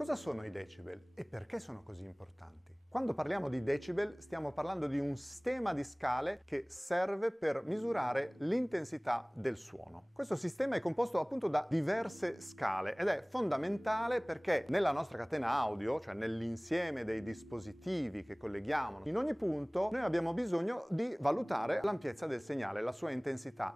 Cosa sono i decibel e perché sono così importanti? Quando parliamo di decibel stiamo parlando di un sistema di scale che serve per misurare l'intensità del suono. Questo sistema è composto appunto da diverse scale ed è fondamentale perché nella nostra catena audio, cioè nell'insieme dei dispositivi che colleghiamo, in ogni punto noi abbiamo bisogno di valutare l'ampiezza del segnale, la sua intensità.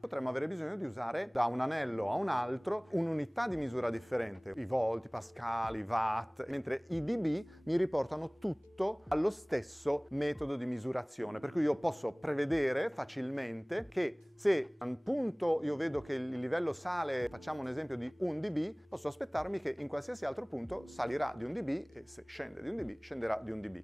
Potremmo avere bisogno di usare da un anello a un altro un'unità di misura differente, i volti, pascali, watt, mentre i dB mi riportano tutto allo stesso metodo di misurazione, per cui io posso prevedere facilmente che se a un punto io vedo che il livello sale, facciamo un esempio di 1 dB, posso aspettarmi che in qualsiasi altro punto salirà di 1 dB e se scende di 1 dB scenderà di 1 dB.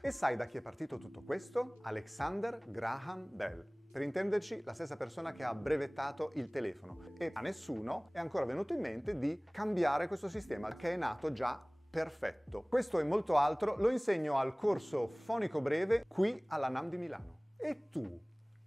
E sai da chi è partito tutto questo? Alexander Graham Bell. Per intenderci, la stessa persona che ha brevettato il telefono e a nessuno è ancora venuto in mente di cambiare questo sistema che è nato già perfetto. Questo e molto altro lo insegno al corso fonico breve qui alla NAM di Milano. E tu,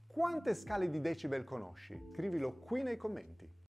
quante scale di decibel conosci? Scrivilo qui nei commenti.